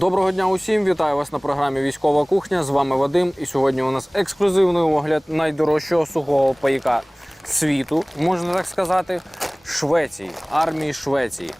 Доброго дня усім! Вітаю вас на програмі Військова кухня. З вами Вадим. І сьогодні у нас ексклюзивний огляд найдорожчого сухого пайка світу, можна так сказати, Швеції, армії Швеції.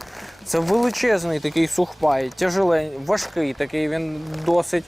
Це величезний такий сухпай, тяжелень, важкий такий, він досить.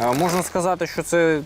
Е, Можна сказати, що це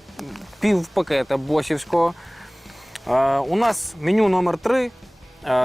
пів пакета босівського. Е, У нас меню номер 3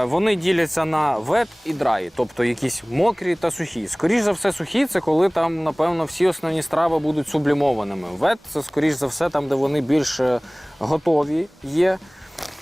Вони діляться на вет і драй, тобто якісь мокрі та сухі. Скоріш за все, сухі це коли там, напевно, всі основні страви будуть сублімованими. Вет це скоріш за все там, де вони більш е, готові є.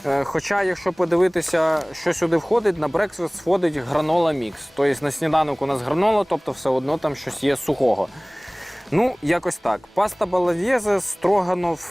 Е, Хоча, якщо подивитися, що сюди входить, на брекфаст входить гранола мікс. Тобто на сніданок у нас гранола, тобто все одно там щось є сухого. Ну, якось так. Паста балав'єзе, строганов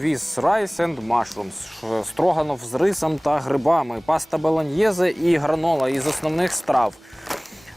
віз райс and mushrooms. Строганов з рисом та грибами. Паста баланьєзе і гранола із основних страв.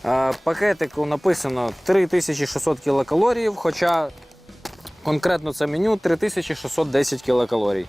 Е, Пакетику написано 3600 кілокалорій, хоча конкретно це меню 3610 кілокалорій.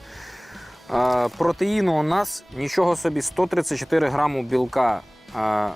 Е, Протеїну у нас нічого собі 134 граму білка е,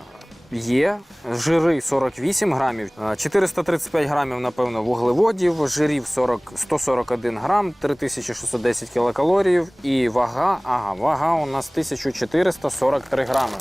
є, жири 48 грамів, е, 435 грамів, напевно, вуглеводів, жирів 40, 141 грам, 3610 кілокалорій і вага, ага, вага у нас 1443 грами.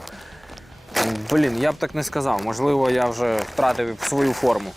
Блін, я б так не сказав. Можливо, я вже втратив свою форму.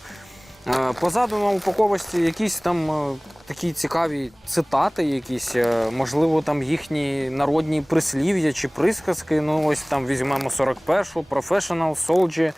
Е, Позаду на упаковості якісь там е, такі цікаві цитати, якісь, е, можливо, там їхні народні прислів'я чи присказки. Ну, ось там візьмемо 41-шу Professional Soldier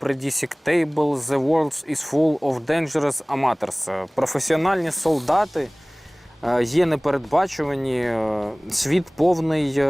predictable the world is full of dangerous amateurs. Професіональні солдати є непередбачувані, світ повний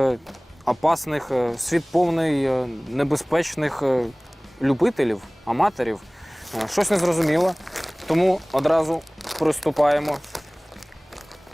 опасних, світ повний небезпечних любителів, аматорів. Е, Щось незрозуміло, тому одразу приступаємо.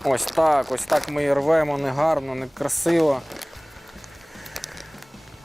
Ось так, ось так ми її рвемо, не гарно, не красиво.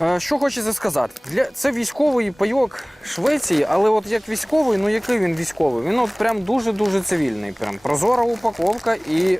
Е, Що хочеться сказати? Для... Це військовий пайок Швеції, але от як військовий, ну який він військовий? Він от прям дуже-дуже цивільний. Прям прозора упаковка і.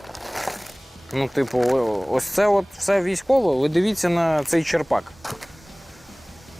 Ну, типу, ось це от все військове. Ви дивіться на цей черпак.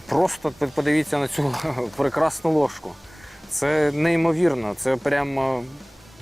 Просто подивіться на цю прекрасну ложку. Це неймовірно. Це прям. е,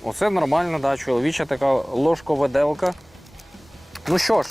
Оце нормальна, да, чоловіча така ложко-веделка. Ну що ж,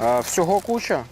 е, всього куча.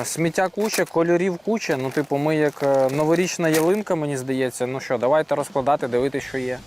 Е, Сміття куча, кольорів куча. Ну, типу, ми як новорічна ялинка, мені здається. Ну що, давайте розкладати, дивитися, що є.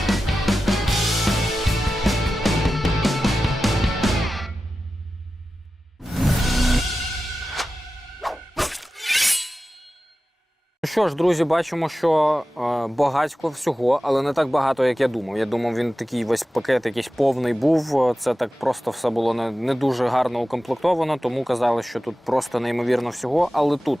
Що ж, друзі, бачимо, що е, багатько всього, але не так багато, як я думав. Я думав, він такий весь пакет якийсь повний був. Це так просто все було не, не дуже гарно укомплектовано, тому казали, що тут просто неймовірно всього. Але тут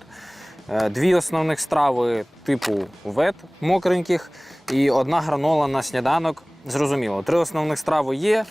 е, дві основних страви типу вет мокреньких і одна гранола на сніданок. Зрозуміло, три основних страви є.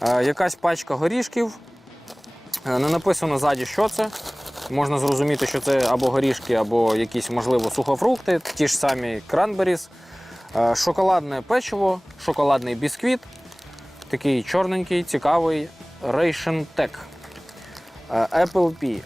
Е, якась пачка горішків. Не написано ззаді, що це. Можна зрозуміти, що це або горішки, або якісь, можливо, сухофрукти, ті ж самі кранберіс, Е, шоколадне печиво, шоколадний бісквіт, такий чорненький, цікавий. Е, Apple Pie,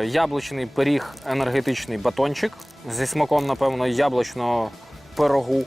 е, яблучний пиріг, енергетичний батончик зі смаком, напевно, яблучного пирогу.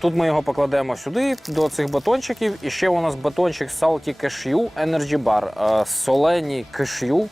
Тут ми його покладемо сюди, до цих батончиків. І ще у нас батончик Salty Cashew Energy Bar. Е, Солені кешю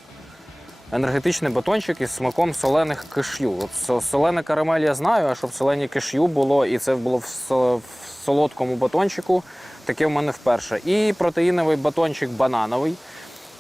енергетичний батончик із смаком солених киш'ю. От солене карамель я знаю, а щоб солені киш'ю було, і це було в, солодкому батончику, таке в мене вперше. І протеїновий батончик банановий.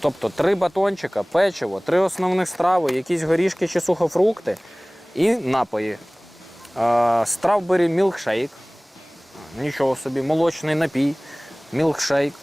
Тобто три батончика, печиво, три основних страви, якісь горішки чи сухофрукти і напої. Стравбері мілкшейк. Нічого собі, молочний напій, мілкшейк.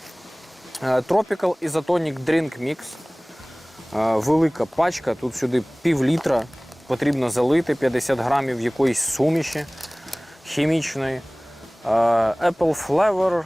Isotonic Drink Mix. Е, велика пачка, тут сюди пів літра. Потрібно залити 50 грамів якоїсь суміші хімічної. Е, Apple Flavor,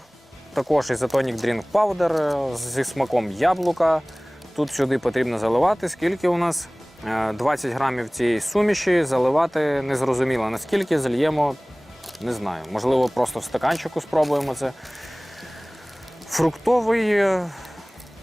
також Isotonic Drink Powder е, зі смаком яблука. Тут сюди потрібно заливати. Скільки у нас? Е, 20 грамів цієї суміші заливати незрозуміло наскільки зальємо, не знаю. Можливо, просто в стаканчику спробуємо це. Фруктовий.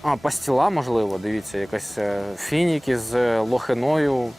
А, пастіла, можливо, дивіться, якась е, фініки з е, лохиною,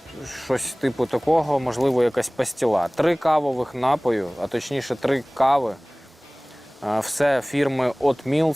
щось типу такого, можливо, якась пастіла. Три кавових напою, а точніше три кави. Е, Все фірми От. Е,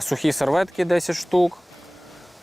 Сухі серветки 10 штук.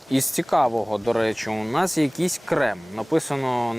Із цікавого, до речі, у нас якийсь крем. Написано,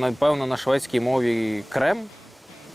напевно, на шведській мові крем,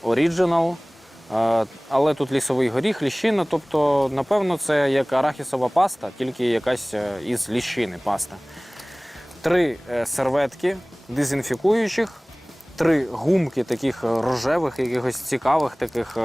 оріджинал. Е, Але тут лісовий горіх, ліщина, тобто, напевно, це як арахісова паста, тільки якась е, із ліщини паста. Три е, серветки дезінфікуючих, три гумки таких рожевих, якихось цікавих, таких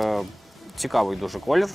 цікавий дуже колір.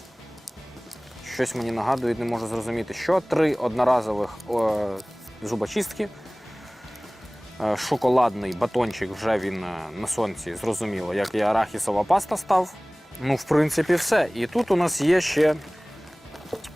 Щось мені нагадує, не можу зрозуміти, що. Три одноразових зубочистки. Шоколадний батончик вже він на сонці, зрозуміло, як і арахісова паста став. Ну, в принципі, все. І тут у нас є ще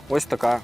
ось така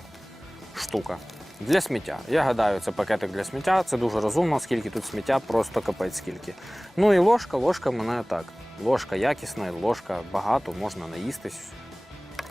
штука для сміття. Я гадаю, це пакетик для сміття. Це дуже розумно, оскільки тут сміття просто капець скільки. Ну і ложка, ложка мене так. Ложка якісна, ложка багато, можна наїстись.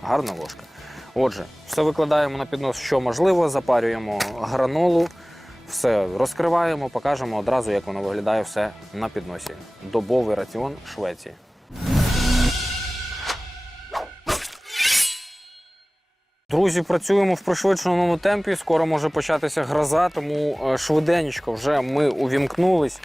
Гарна ложка. Отже, все викладаємо на піднос, що можливо, запарюємо гранолу, все розкриваємо, покажемо одразу, як воно виглядає все на підносі. Добовий раціон Швеції. Друзі, працюємо в пришвидшеному темпі. Скоро може початися гроза, тому е, швиденько вже ми увімкнулись.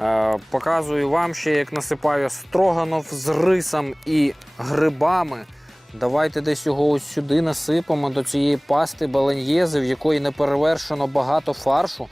Е, Показую вам ще, як насипаю строганов з рисом і грибами. Давайте десь його ось сюди насипемо до цієї пасти баланьєзи, в якої не перевершено багато фаршу.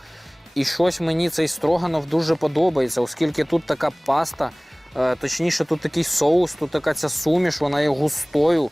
І щось мені цей строганов дуже подобається, оскільки тут така паста, е, точніше, тут такий соус, тут така ця суміш, вона є густою,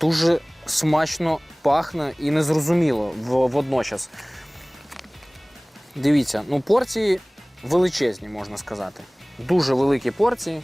дуже смачно пахне і незрозуміло водночас. Дивіться, ну порції величезні, можна сказати. Дуже великі порції.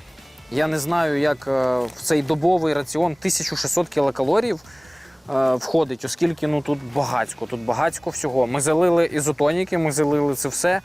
Я не знаю, як е, в цей добовий раціон 1600 кілокалорій е, входить, оскільки ну, тут багацько, тут багацько всього. Ми залили ізотоніки, ми залили це все.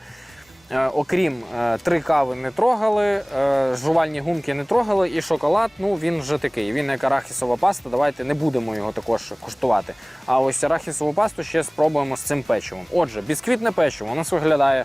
Е, Окрім е, три кави не трогали, е, жувальні гумки не трогали, і шоколад, ну він вже такий. Він як арахісова паста. Давайте не будемо його також куштувати. А ось арахісову пасту ще спробуємо з цим печивом. Отже, бісквітне печиво у нас виглядає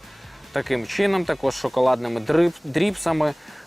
таким чином, також шоколадними.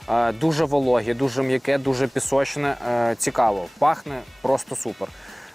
Е, Дуже вологе, дуже м'яке, дуже пісочне. Цікаво, пахне просто супер.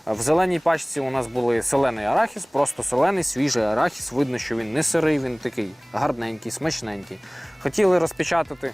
Е, В зеленій пачці у нас були селений арахіс, просто селений, свіжий арахіс. Видно, що він не сирий, він такий гарненький, смачненький. Хотіли розпечатати,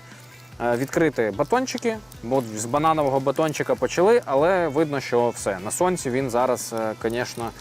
е, відкрити батончики, бо з бананового батончика почали, але видно, що все. На сонці він зараз, звісно,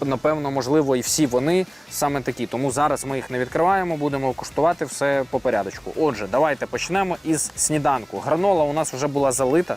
напевно, можливо, і всі вони саме такі. Тому зараз ми їх не відкриваємо, будемо куштувати все по порядочку. Отже, давайте почнемо із сніданку. Гранола у нас вже була залита.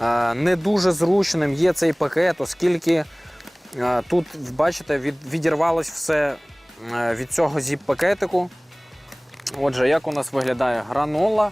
Е, Не дуже зручним є цей пакет, оскільки е, тут, бачите, відірвалось все е, від цього зіп-пакетику. Отже, як у нас виглядає гранола?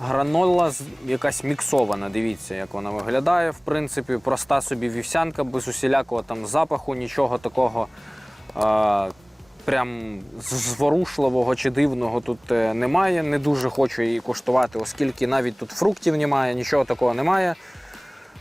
Гранола якась міксована. Дивіться, як вона виглядає. В принципі, проста собі вівсянка, без усілякого там запаху, нічого такого прям зворушливого чи дивного тут е, немає. Не дуже хочу її куштувати, оскільки навіть тут фруктів немає, нічого такого немає.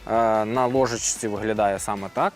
Е, на ложечці виглядає саме так.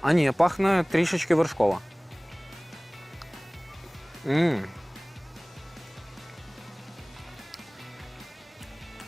А ні, пахне трішечки вершково. М.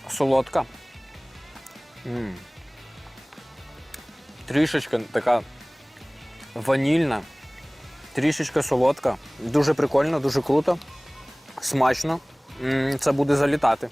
Солодка. М. Трішечки така ванільна, трішечки солодка. Дуже прикольно, дуже круто, смачно. Це буде залітати.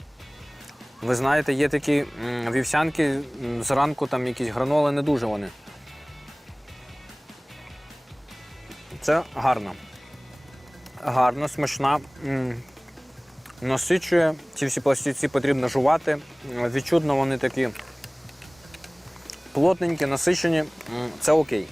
Ви знаєте, є такі вівсянки зранку, там якісь граноли, не дуже вони. Це гарно. Гарно, смачна. Насичує. Ці всі пластівці потрібно жувати. Відчутно вони такі плотненькі, насичені. Це окей.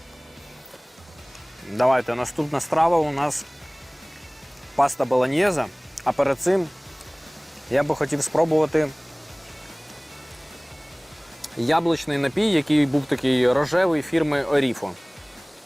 Давайте наступна страва у нас паста баланьєза. А перед цим я би хотів спробувати яблучний напій, який був такий рожевий фірми Оріфо.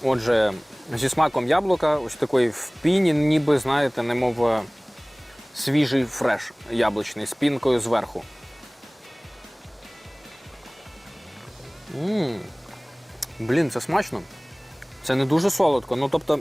Отже, зі смаком яблука, ось такої в піні, ніби, знаєте, немов е, свіжий фреш яблучний з пінкою зверху. Блін, це смачно. Це не дуже солодко. Ну, тобто,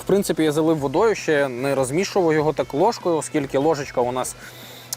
в принципі, я залив водою, ще не розмішував його так ложкою, оскільки ложечка у нас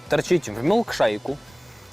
торчить в мілкшейку.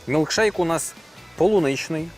Мілкшейк у нас полуничний.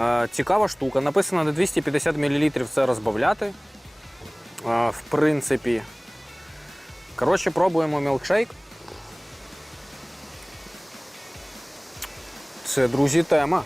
Е, Цікава штука. Написано на 250 мл це розбавляти. Е, В принципі. Коротше, пробуємо мілкшейк. Це, друзі, тема.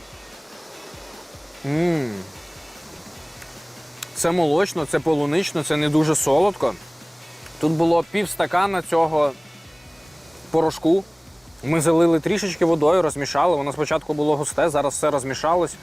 м Це молочно, це полунично, це не дуже солодко. Тут було пів стакана цього порошку. Ми залили трішечки водою, розмішали. Воно спочатку було густе, зараз все розмішалось.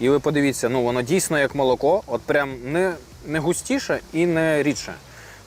І ви подивіться, ну воно дійсно як молоко, от прям не, не густіше і не рідше.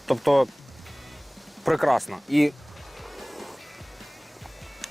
Тобто прекрасно. І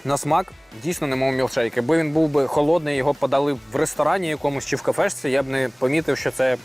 на смак дійсно немов мілшейк. Якби він був би холодний, його подали в ресторані якомусь чи в кафешці, я б не помітив, що це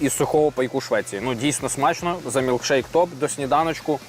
із сухого пайку Швеції. Ну, дійсно смачно, за мілкшейк топ до сніданочку.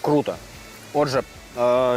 Круто. Отже, е,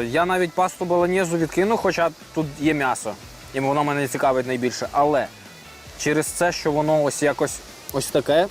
я навіть пасту болоньєзу відкину, хоча тут є м'ясо, і воно мене цікавить найбільше. Але через це, що воно ось якось ось таке,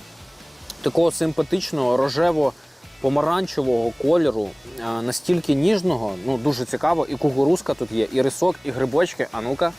такого симпатичного, рожево-помаранчевого кольору, е, настільки ніжного, ну дуже цікаво, і кукурузка тут є, і рисок, і грибочки. А ну-ка.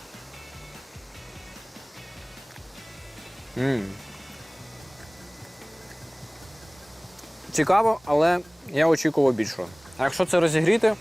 Цікаво, але я очікував більшого. А якщо це розігріти,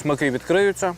смаки відкриються.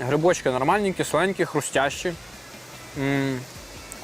Грибочки нормальні, кисленькі, хрустящі.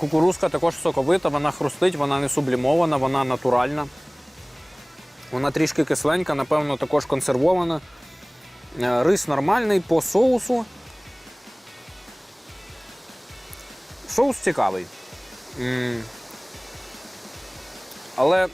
Кукурузка також соковита, вона хрустить, вона не сублімована, вона натуральна. Вона трішки кисленька, напевно, також консервована. Е, Рис нормальний по соусу. Соус цікавий. Але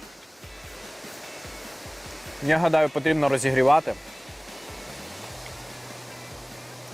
я гадаю, потрібно розігрівати.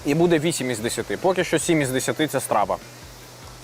І буде 8 із 10. Поки що 7 із 10 це страва.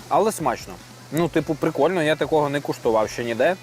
Але смачно. Ну, типу, прикольно, я такого не куштував ще ніде.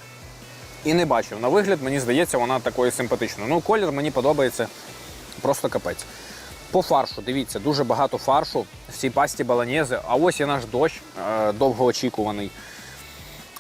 І не бачив. На вигляд, мені здається, вона такою симпатичною. Ну, колір мені подобається просто капець. По фаршу, дивіться, дуже багато фаршу в цій пасті баланєзи. А ось і наш дощ, е, довгоочікуваний.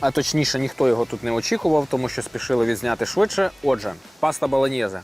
А точніше, ніхто його тут не очікував, тому що спішили відзняти швидше. Отже, паста баланьєзе.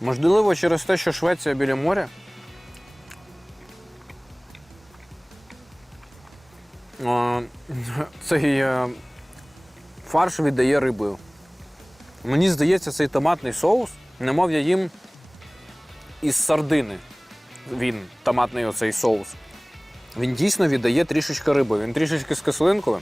Можливо, через те, що Швеція біля моря. Цей е, фарш віддає рибою. Мені здається, цей томатний соус, немов я їм із сардини. Він, томатний оцей соус. Він дійсно віддає трішечки риби. Він трішечки з кислинкою,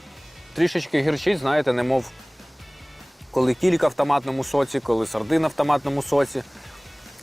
трішечки гірчить, знаєте, немов коли кілька в томатному соці, коли сардина в томатному соці,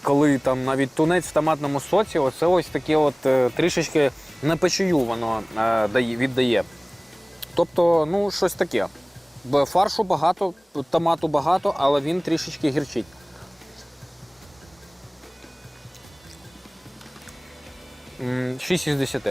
коли там навіть тунець в томатному соці, оце ось таке от е, трішечки на печію воно е, дає- віддає. Тобто, ну, щось таке. Фаршу багато, томату багато, але він трішечки гірчить. 6 із 10.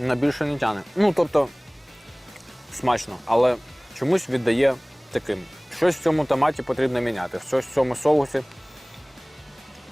На більше не тяне. Ну, тобто, смачно, але чомусь віддає таким. Щось в цьому томаті потрібно міняти, щось в цьому соусі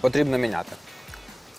потрібно міняти.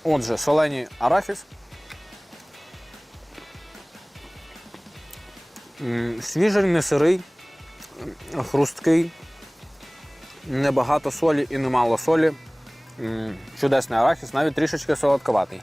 Отже, солений арахіс. Свіжий, не сирий, хрусткий, небагато солі і немало солі. Чудесний арахіс, навіть трішечки солодковатий.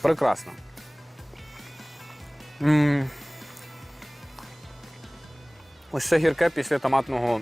Прекрасно. Ось це гірке після томатного.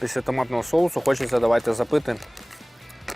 Після томатного соусу хочеться давайте запити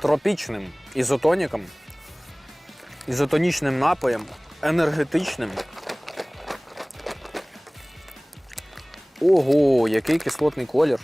тропічним ізотоніком, ізотонічним напоєм, енергетичним. Ого, який кислотний колір.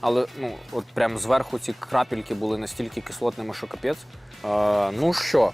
Але ну, от прям зверху ці крапельки були настільки кислотними, що капець. Е, ну що,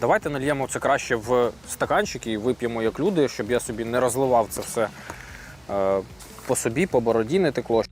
Давайте нальємо це краще в стаканчики і вип'ємо як люди, щоб я собі не розливав це все е, по собі, по бороді не текло.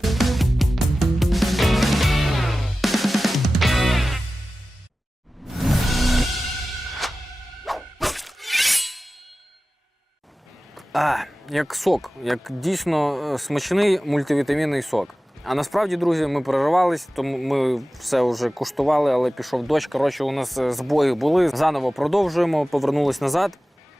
А, як сок, як дійсно е, смачний мультивітамінний сок. А насправді, друзі, ми перервались, тому ми все вже куштували, але пішов дощ. Коротше, у нас е, збої були. Заново продовжуємо, повернулись назад.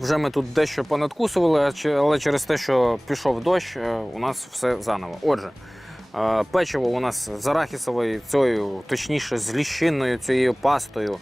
Вже ми тут дещо понадкусували, але через те, що пішов дощ, е, у нас все заново. Отже, печиво у нас з арахісовою цією, точніше, з ліщинною цією пастою.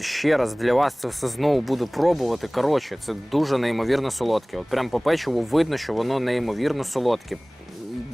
Ще раз для вас це все знову буду пробувати. Коротше, це дуже неймовірно солодке. От прям по печиву видно, що воно неймовірно солодке.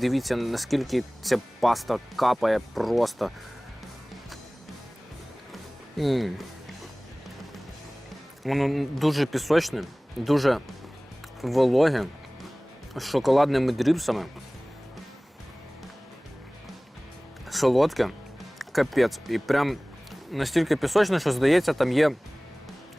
Дивіться, наскільки ця паста капає просто. м Воно дуже пісочне, дуже вологе, з шоколадними дрібсами. Солодке, капець. І прям настільки пісочне, що здається, там є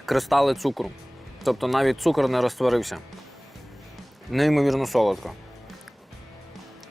кристали цукру. Тобто навіть цукор не розтворився. Неймовірно солодко.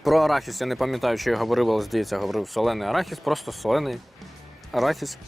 Про арахіс я не пам'ятаю, чи я говорив, але здається, говорив солений арахіс, просто солений арахіс.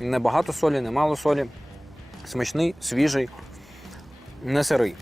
Небагато солі, немало солі. Смачний, свіжий, не сирий.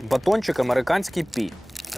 Батончик американський пі.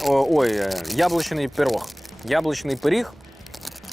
О, ой, е, яблучний пирог. Яблучний пиріг,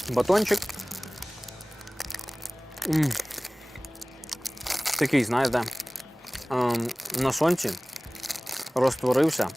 батончик. М. Такий, знаєте, ем, на сонці розтворився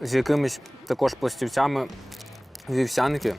з якимись також пластівцями вівсянки,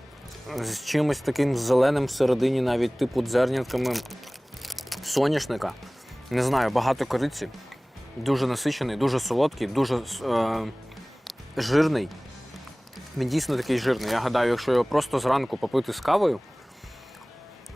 з чимось таким зеленим всередині, навіть типу дзернятками соняшника. Не знаю, багато кориці. Дуже насичений, дуже солодкий, дуже е, жирний. Він дійсно такий жирний. Я гадаю, якщо його просто зранку попити з кавою,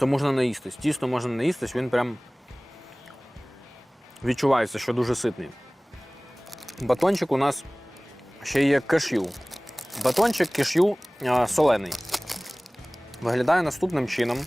то можна наїстись. Дійсно можна наїстись, він прям відчувається, що дуже ситний. Батончик у нас ще є кешю. Батончик кешю солений. Виглядає наступним чином.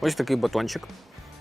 Ось такий батончик.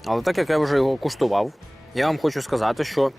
Але так як я вже його куштував, я вам хочу сказати, що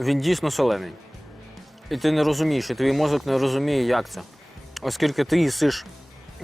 він дійсно солений. І ти не розумієш, і твій мозок не розуміє, як це. Оскільки ти їсиш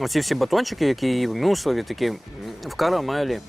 оці всі батончики, які її мюслові, такі в карамелі,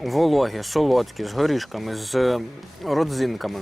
вологі, солодкі, з горішками, з родзинками.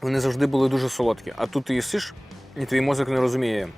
Вони завжди були дуже солодкі. А тут ти їсиш, і твій мозок не розуміє,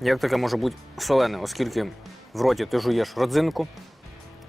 як таке може бути солене, оскільки в роті ти жуєш родзинку,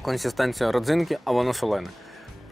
консистенція родзинки, а воно солене.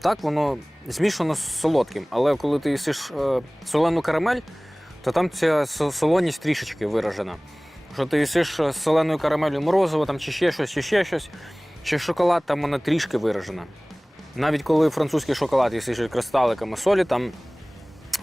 Так, воно змішано з солодким, але коли ти їсиш е, солену карамель, то там ця солоність трішечки виражена. Що ти їсиш е, з соленою карамелью морозиво, там, чи ще щось, чи ще щось, чи шоколад, там вона трішки виражена. Навіть коли французький шоколад їсиш кристаликами солі, там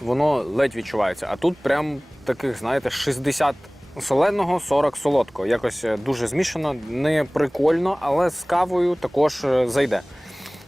воно ледь відчувається. А тут прям таких, знаєте, 60 соленого, 40 солодкого. Якось е, дуже змішано, не прикольно, але з кавою також е, зайде.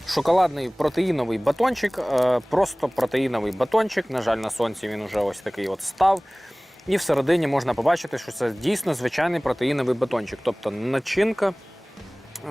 Шоколадний протеїновий батончик, е, просто протеїновий батончик. На жаль, на сонці він уже ось такий от став. І всередині можна побачити, що це дійсно звичайний протеїновий батончик. Тобто начинка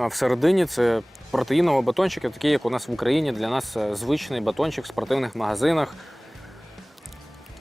всередині це протеїновий батончик, такий, як у нас в Україні. Для нас е, звичний батончик в спортивних магазинах,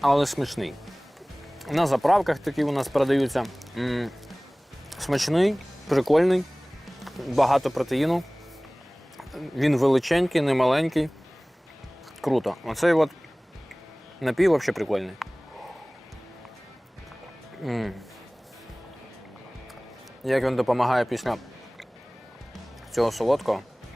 але смачний. На заправках такі у нас продаються. Смачний, прикольний, багато протеїну. Він величенький, не маленький. Круто. Оцей от напій взагалі прикольний. М. Як він допомагає після цього солодкого.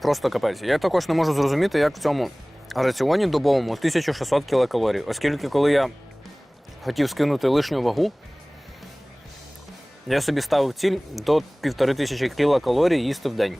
Просто капець. Я також не можу зрозуміти, як в цьому раціоні добовому 1600 кілокалорій. Оскільки, коли я хотів скинути лишню вагу, я собі ставив ціль до 1500 кілокалорій їсти в день.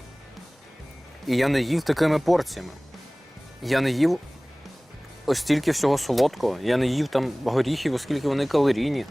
І я не їв такими порціями. Я не їв ось стільки всього солодкого. Я не їв там горіхів, оскільки вони калорійні.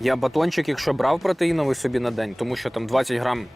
Я батончик, якщо брав протеїновий собі на день, тому що там 20 грам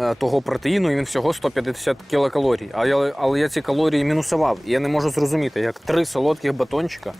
е, того протеїну, і він всього 150 кілокалорій. А але я ці калорії мінусував. І я не можу зрозуміти, як три солодких батончика,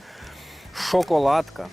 шоколадка,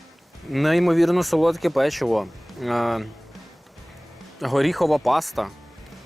Неймовірно солодке печиво. Е, горіхова паста.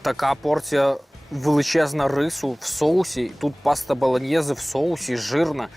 Така порція величезна рису в соусі. Тут паста баланьєзи в соусі, жирна.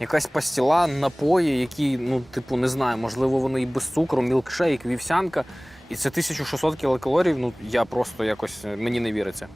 Якась пастіла, напої, які, ну, типу, не знаю, можливо, вони і без цукру, мілкшейк, вівсянка. І це 1600 кілокалорій. Ну, я просто якось мені не віриться.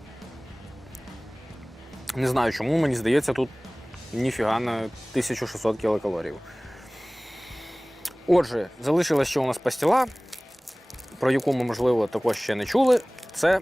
Не знаю чому, мені здається, тут ніфіга на 1600 кілокалорій. Отже, залишилась ще у нас пастіла, про яку ми, можливо, також ще не чули. Це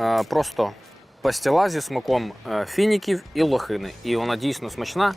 е, просто пастіла зі смаком е, фініків і лохини. І вона дійсно смачна,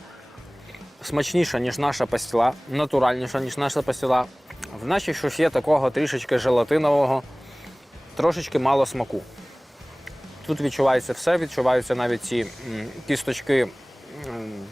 смачніша, ніж наша пастіла, натуральніша, ніж наша пастіла. В нашій щось є такого трішечки желатинового, трошечки мало смаку. Тут відчувається все, відчуваються навіть ці кісточки,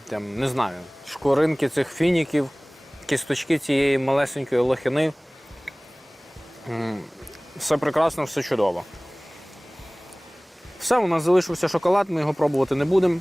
там, не знаю, шкуринки цих фініків, кісточки цієї малесенької лохини. Все прекрасно, все чудово. Все, у нас залишився шоколад, ми його пробувати не будемо.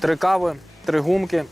Три кави, три гумки,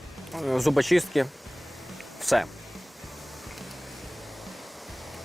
е, зубочистки. Все.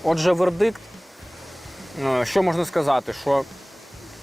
Отже, вердикт. Е, Що можна сказати? Що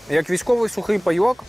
як військовий сухий пайок,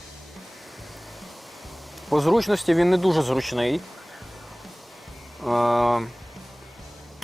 по зручності він не дуже зручний. Е,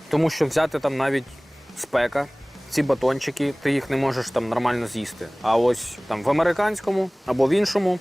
тому що взяти там навіть спека, ці батончики, ти їх не можеш там нормально з'їсти. А ось там в американському або в іншому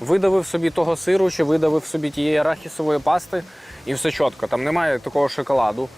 видавив собі того сиру чи видавив собі тієї арахісової пасти і все чітко. Там немає такого шоколаду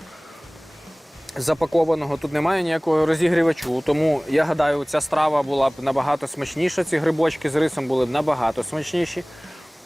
запакованого, тут немає ніякого розігрівачу. Тому я гадаю, ця страва була б набагато смачніша. Ці грибочки з рисом були б набагато смачніші.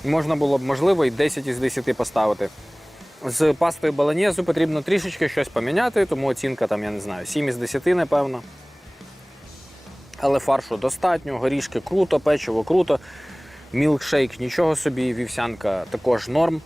Можна було б, можливо, і 10 із 10 поставити. З пастою баланьєзу потрібно трішечки щось поміняти, тому оцінка там, я не знаю, 7 із 10, напевно. Але фаршу достатньо, горішки круто, печиво круто, мілкшейк нічого собі, вівсянка також норм.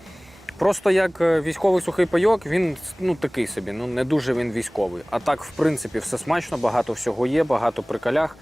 Просто як е, військовий сухий пайок, він ну, такий собі, ну не дуже він військовий. А так, в принципі, все смачно, багато всього є, багато при калях,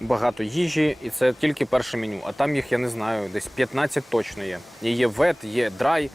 багато їжі, і це тільки перше меню. А там їх, я не знаю, десь 15 точно є. І є вет, є драй,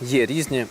є різні.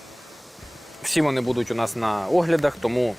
Всі вони будуть у нас на оглядах, тому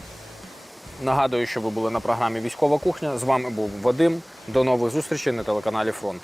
нагадую, що ви були на програмі Військова кухня. З вами був Вадим. До нових зустрічей на телеканалі Фронт.